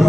It's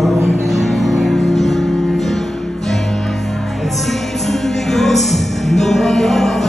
easy because you know I'm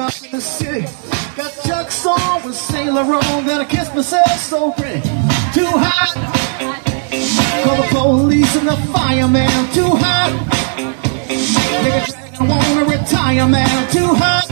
it up in the city. Got Chuck's on with Saint Laurent. I kiss myself so pretty. Too hot. Call the police and the fireman. Too hot. Nigga dragon wanna retire, man. Too hot.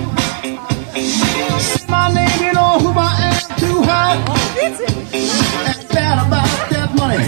Say my name, you know who I am. Too hot. And bad about that money.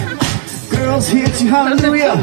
Girls hit you, hallelujah.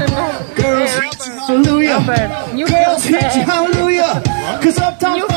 Girls hit you, hallelujah. Girls hit you, hallelujah. Cause uptown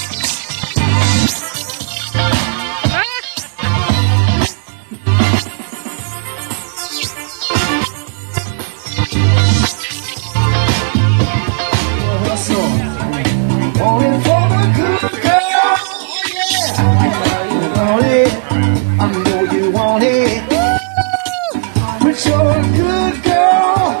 you're a good girl.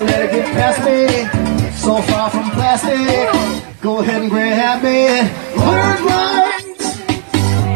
Let it get past me. So far from plastic. Go ahead and grab me. Learn right.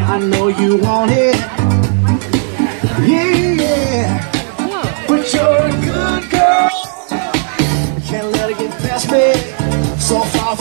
I know you want it. Yeah. But you're a good girl. Can't let it get past me. So far